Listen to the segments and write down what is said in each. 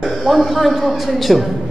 One pint or two? Two. sir?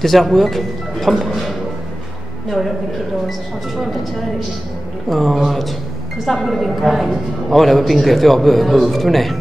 Does that work? Pump? No, I don't think it does. I was trying to turn it. Oh, right. Because that would have been great. Oh, that would have been good if it were moved, wouldn't it?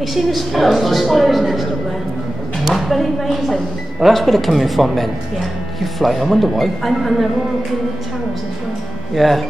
You see the swallows, the swallow's nest up there? Mm-hmm. Very amazing. Well, that's where they're coming from then. Yeah. You fly, I wonder why. And, and they're all looking at towers as well. Yeah.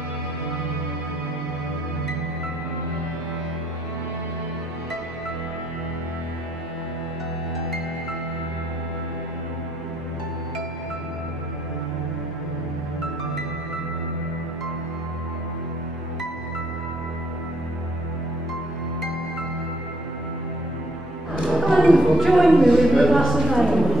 On, join me with a glass of ale.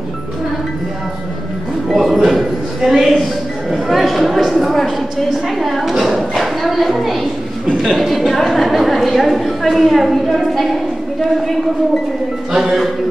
Still is. Fresh, nice and fresh it is. No lemonade. no, no, no, you. Only you don't, you don't drink water in it. Thank you.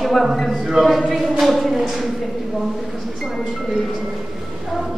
You're welcome. You You're don't drink the water in it in 51 because it's Irish food.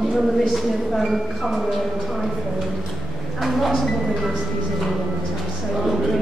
You run the risk of um, cholera and typhoid. And lots of other nasties in the water. So you drink